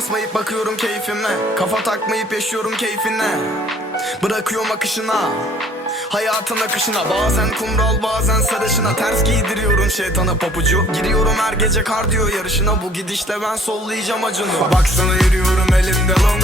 kasmayıp bakıyorum keyfime. Kafa takmayıp yaşıyorum keyfine. Bırakıyorum akışına. Hayatın akışına. Bazen kumral bazen sarışına. Ters giydiriyorum şeytana papucu. Giriyorum her gece kardiyo yarışına. Bu gidişle ben sollayacağım acını. Baksana yürüyorum elimde Long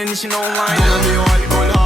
Senin için online. Dolanıyor alkol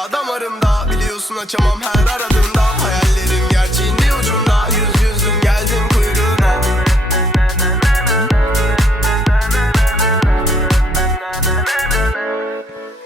hala damarımda Biliyorsun açamam her aradığımda. Hayallerim gerçeğin bir ucunda Yüz yüzüm geldim kuyruğuna.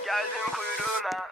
Geldim kuyruğuna.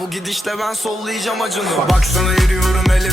Bu gidişle ben sollayacağım acını. Baksana yürüyorum elimde